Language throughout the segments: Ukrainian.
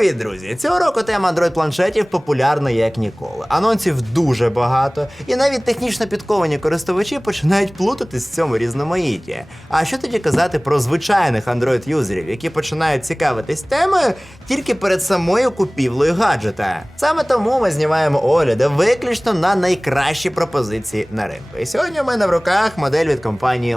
Привіт, друзі! Цього року тема Android планшетів популярна як ніколи. Анонсів дуже багато, і навіть технічно підковані користувачі починають плутатись в цьому різноманітті. А що тоді казати про звичайних Android юзерів, які починають цікавитись темою тільки перед самою купівлею гаджета? Саме тому ми знімаємо огляди виключно на найкращі пропозиції на ринку. І сьогодні у мене в руках модель від компанії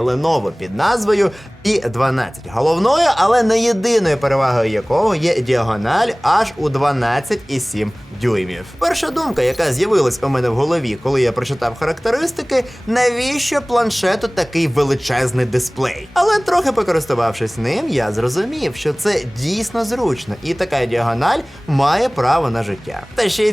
Lenovo під назвою i12. Головною, але не єдиною перевагою якого є діагональ аж у 12,7 дюймів. Перша думка, яка з'явилась у мене в голові, коли я прочитав характеристики, навіщо планшету такий величезний дисплей. Але трохи покористувавшись ним, я зрозумів, що це дійсно зручно, і така діагональ має право на життя. Та ще й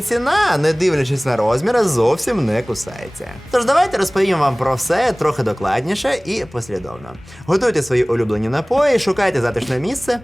ціна, не дивлячись на розміри, зовсім не кусається. Тож давайте розповім вам про все трохи докладніше і послідовно. Готуйте свої улюблені напої, шукайте затишне місце.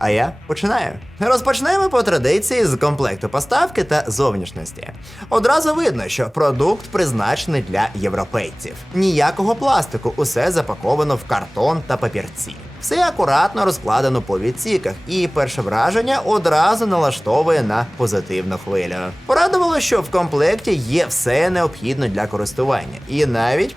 А я починаю. Розпочнемо по традиції з комплекту поставки та зовнішності. Одразу видно, що продукт призначений для європейців. Ніякого пластику, усе запаковано в картон та папірці. Все акуратно розкладено по відсіках, і перше враження одразу налаштовує на позитивну хвилю. Порадувало, що в комплекті є все необхідне для користування, і навіть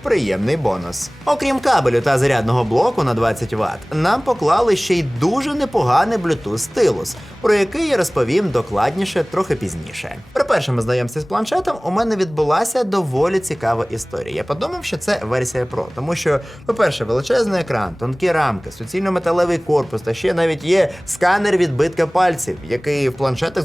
приємний бонус. Окрім кабелю та зарядного блоку на 20 Вт, нам поклали ще й дуже непоганий Bluetooth стилус, про який я розповім докладніше трохи пізніше. При першому знайомстві з планшетом у мене відбулася доволі цікава історія. Я подумав, що це версія Pro, тому що, по-перше, величезний екран, тонкі рамки, суцільно-металевий корпус, та ще навіть є сканер відбитка пальців, який в планшетах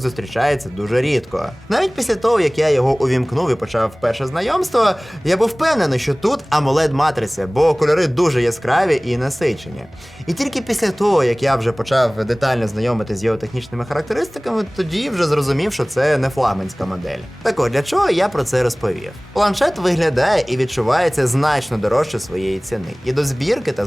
зустрічається дуже рідко. Навіть після того, як я його увімкнув і почав перше знайомство, я був впевнений, що тут amoled матриця, бо кольори дуже яскраві і насичені. І тільки після того, як я вже почав детально знайомитися з його технічними характеристиками, тоді вже зрозумів, що це не флагманська модель. Так от, для чого я про це розповів? Планшет виглядає і відчувається значно дорожче своєї ціни. І до збірки та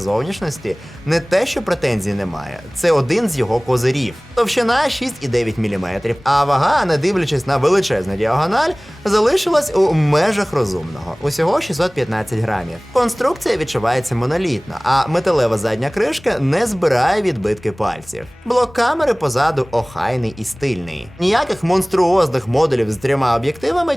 зовнішності не те, що претензій немає, це один з його козирів. Товщина 6,9 мм, а вага, не дивлячись на величезну діагональ, залишилась у межах розумного. Усього 615 грамів. Конструкція відчувається монолітно, а металева задня кришка не збирає відбитки пальців. Блок камери позаду охайний і стильний. Ніяких монструозних модулів з трьома об'єктивами,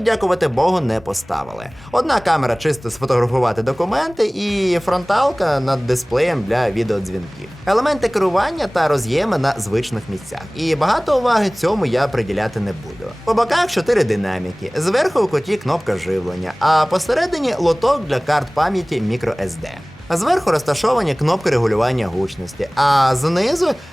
дякувати Богу, не поставили. Одна камера чисто сфотографувати документи, і фронталка над дисплеєм для відеодзвінків. Елементи керування та роз'єми на звичних місцях. І багато уваги цьому я приділяти не буду. По боках чотири динаміки, зверху у коті кнопка живлення, а посередині лоток для карт пам'яті microSD. Зверху розташовані кнопки регулювання гучності, а знизу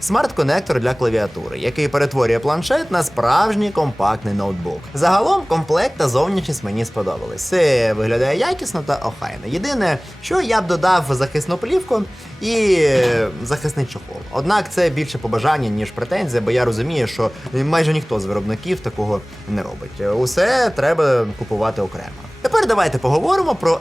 смарт-конектор для клавіатури, який перетворює планшет на справжній компактний ноутбук. Загалом комплект та зовнішність мені сподобались. Все виглядає якісно та охайно. Єдине, що я б додав захисну плівку і е, захисний чохол. Однак це більше побажання, ніж претензія, бо я розумію, що майже ніхто з виробників такого не робить. Усе треба купувати окремо. Тепер давайте поговоримо про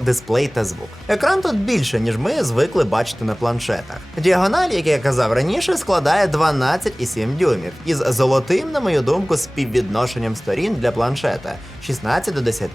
дисплей та звук. Екран тут більше, ніж ми звикли бачити на планшетах. Діагональ, як я казав раніше, складає 12,7 дюймів, із золотим, на мою думку, співвідношенням сторін для планшета 16 до 10.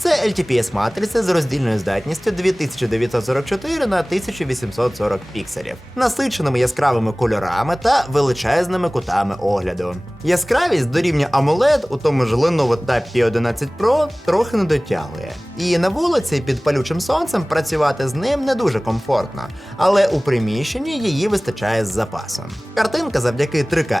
Це LTPS матриця з роздільною здатністю 2944 на 1840 пікселів, насиченими яскравими кольорами та величезними кутами огляду. Яскравість до рівня AMOLED у тому ж Lenovo Tab P11 Pro трохи не дотягує. І на вулиці під палючим сонцем працювати з ним не дуже комфортно, але у приміщенні її вистачає з запасом. Картинка завдяки 3К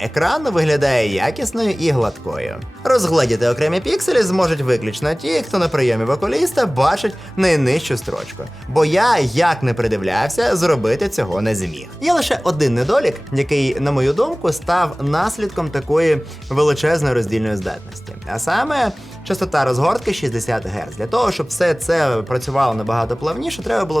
екрану виглядає якісною і гладкою. Розгледіти окремі пікселі зможуть виключно ті, хто на прийомі вокаліста бачить найнижчу строчку. Бо я, як не придивлявся, зробити цього не зміг. Є лише один недолік, який, на мою думку, став наслідком такої величезної роздільної здатності. А саме частота розгортки 60 Гц. Для того, щоб все це працювало набагато плавніше, треба було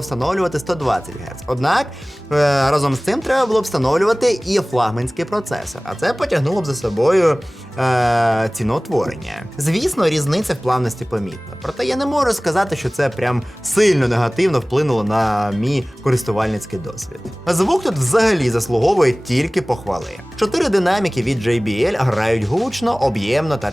встановлювати 120 Гц. Однак е, разом з цим треба було встановлювати і флагманський процесор, а це потягнуло б за собою е, ціноутворення. Звісно, різниця в плавності помітна. Проте я не можу сказати, що це прям сильно негативно вплинуло на мій користувальницький досвід. Звук тут взагалі заслуговує тільки похвали. Чотири динаміки від JBL грають гучно, об'ємно та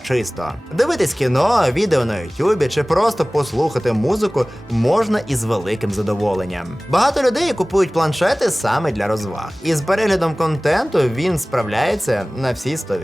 чисто. Дивитись кіно відео на Ютубі чи просто послухати музику можна із великим задоволенням. Багато людей купують планшети саме для розваг, і з переглядом контенту він справляється на всі 100%.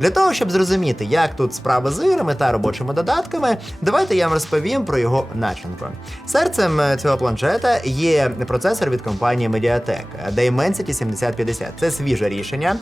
Для того, щоб зрозуміти, як тут справа з іграми та робочими додатками, давайте я вам розповім про його начинку. Серцем е, цього планшета є процесор від компанії Mediatek Dimensity 7050. Це свіже рішення.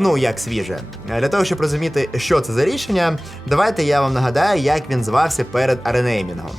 Ну як свіже. Е, Для того, щоб розуміти, що це за рішення, давайте я вам нагадаю, як він звався перед аренеймінгом.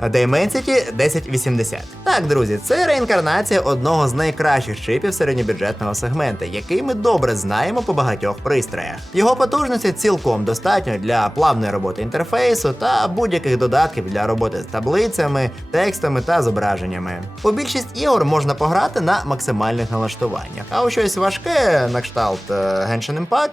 Dimensity 1080. Так, друзі, це реінкарнація одного з найкращих чипів середньобюджетного сегмента, який ми добре знаємо по багатьох пристроях. Його потужності цілком достатньо для плавної роботи інтерфейсу та будь-яких додатків для роботи з таблицями, текстами та зображеннями. У більшість ігор можна пограти на максимальних налаштуваннях, а у щось важке, на кшталт е, Genshin Impact,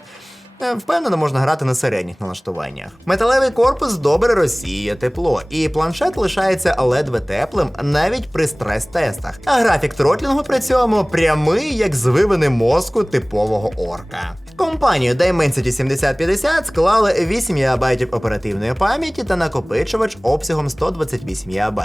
Впевнено, можна грати на середніх налаштуваннях. Металевий корпус добре розсіює тепло, і планшет лишається ледве теплим навіть при стрес-тестах. А графік тротлінгу при цьому прямий, як звивини мозку типового орка. Компанію Dimensity 7050 склали 8 ГБ оперативної пам'яті та накопичувач обсягом 128 ГБ.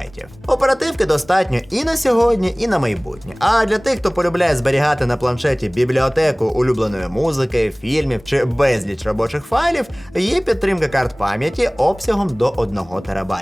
Оперативки достатньо і на сьогодні, і на майбутнє. А для тих, хто полюбляє зберігати на планшеті бібліотеку улюбленої музики, фільмів чи безліч робочих файлів, є підтримка карт пам'яті обсягом до 1 ТБ.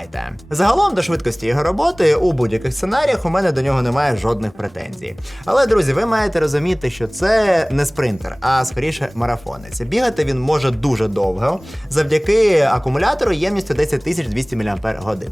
Загалом до швидкості його роботи у будь-яких сценаріях у мене до нього немає жодних претензій. Але, друзі, ви маєте розуміти, що це не спринтер, а скоріше марафонець. Бігати він може дуже довго завдяки акумулятору ємністю 10 200 мАч,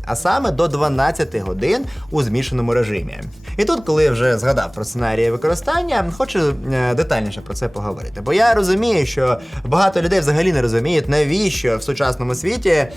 а саме до 12 годин у змішаному режимі. І тут, коли я вже згадав про сценарії використання, хочу е, детальніше про це поговорити. Бо я розумію, що багато людей взагалі не розуміють, навіщо в сучасному світі е,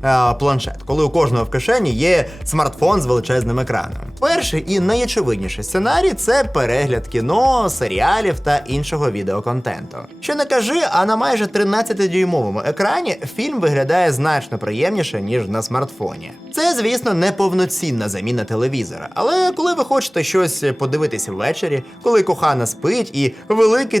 планшет, коли у кожного в кишені є смартфон з величезним екраном. Перший і найочевидніший сценарій це перегляд кіно, серіалів та іншого відеоконтенту. Що не кажи, а на майже 13-дюймовому екрані фільм виглядає значно приємніше, ніж на смартфоні. Це, звісно, не повноцінна заміна телевізора, але коли ви хочете щось подивитися ввечері, коли кохана спить і великий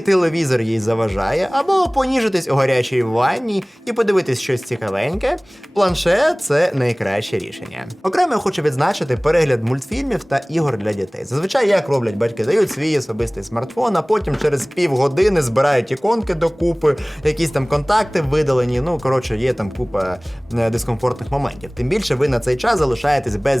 телевізор їй заважає, або поніжитись у гарячій ванні і подивитись щось цікавеньке, планшет це найкраще рішення. Окремо я хочу відзначити перегляд мультфільмів та ігор для дітей. Зазвичай як роблять батьки, дають свій особистий смартфон, а потім через півгодини збирають іконки докупи, якісь там контакти видалені. Ну коротше, є там купа е, дискомфортних моментів. Тим більше ви на цей час залишаєтесь без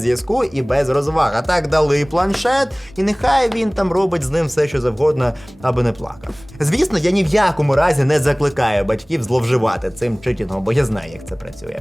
зв'язку і без розваг. А так дали планшет, і нехай він там робить з ним все, що завгодно, аби не плакав. Звісно, я ні в якому разі не закликаю батьків зловживати цим читінгом, бо я знаю, як це працює.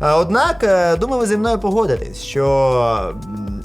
Однак, е, думаю, ви зі мною погодитесь, що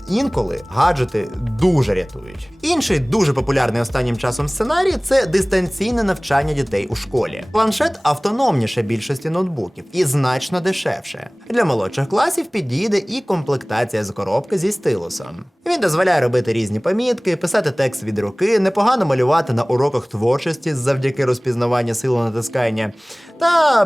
інколи гаджети дуже рятують. Інший дуже популярний останнім часом сценарій це дистанційне навчання дітей у школі. Планшет автономніше більшості ноутбуків і значно дешевше. Для молодших класів підійде і комплектація з коробки зі стилусом. Він дозволяє робити різні помітки, писати текст від руки, непогано малювати на уроках творчості завдяки розпізнаванню силу натискання та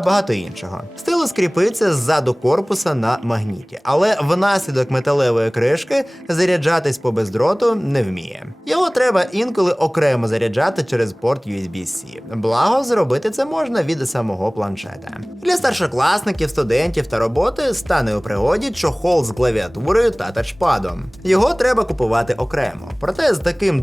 багато іншого. Стилус кріпиться ззаду корпуса на магніті, але внаслідок металевої кришки заряджатись по бездроту не вміє. Його треба інколи окремо заряджати через порт USB-C. Благо, зробити це можна від самого планшета. Для старшокласників, студентів та роботи стане у пригоді чохол з клавіатурою та тачпадом. Його треба купувати окремо. Проте з таким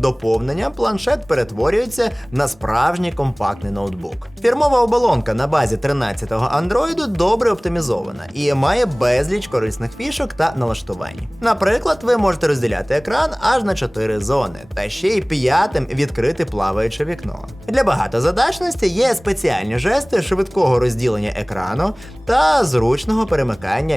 доповненням планшет перетворюється на справжній компактний ноутбук. Фірмова оболонка на базі 13-го Android добре оптимізована і має безліч корисних фішок та налаштувань. Наприклад, ви можете розділяти екран аж на 4 зони, та ще й п'ятим відкрити плаваюче вікно. Для багатозадачності є спеціальні жести швидкого розділення екрану та зручного перемикання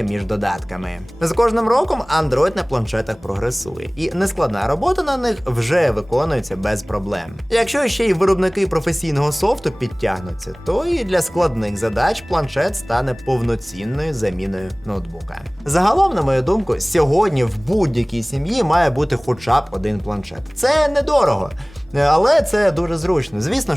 між додатками. З кожним роком Android на планшетах прогресує, і нескладна робота на них вже виконується без проблем. Якщо ще й виробники професійного софту підтягнуться, то і для складних задач планшет стане повноцінною заміною ноутбука. Загалом, на мою думку, сьогодні в будь-якій сім'ї має бути хоча б один планшет. Це недорого. Е, Але це дуже зручно. Звісно,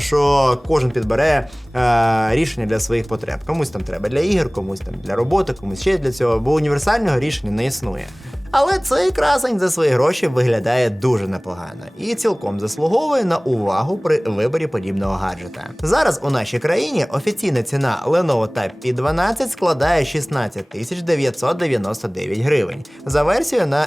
що кожен підбере е, рішення для своїх потреб. Комусь там треба для ігор, комусь там для роботи, комусь ще для цього, бо універсального рішення не існує. Але цей красень за свої гроші виглядає дуже непогано і цілком заслуговує на увагу при виборі подібного гаджета. Зараз у нашій країні офіційна ціна Lenovo Tab P12 складає 16 тисяч 999 гривень за версію на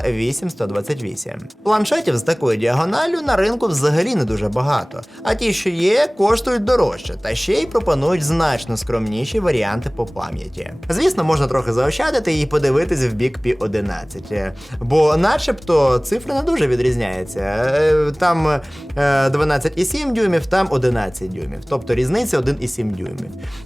8128. Планшетів з такою діагоналлю на ринку взагалі не дуже багато, а ті, що є, коштують дорожче та ще й пропонують значно скромніші варіанти по пам'яті. Звісно, можна трохи заощадити і подивитись в бік P11, бо начебто цифри не дуже відрізняються. Е, Там е, 12,7 дюймів, там 11 дюймів, тобто різниця 1,7 дюймів.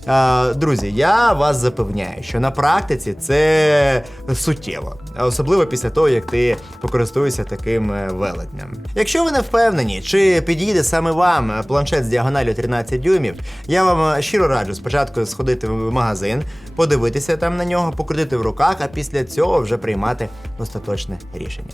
Е, Друзі, я вас запевняю, що на практиці це суттєво, особливо після того, як ти покористуєшся таким е, велетнем. Якщо ви не впевнені, чи підійде саме вам планшет з діагоналю 13 дюймів, я вам щиро раджу спочатку сходити в магазин, подивитися там на нього, покрутити в руках, а після цього вже приймати остаточне рішення.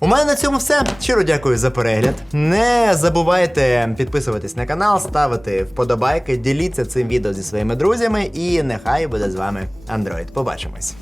У мене на цьому все. Щиро дякую за перегляд. Не забувайте підписуватись на канал, ставити вподобайки, діліться цим відео зі своїми друзями, і нехай буде з вами Android. Побачимось.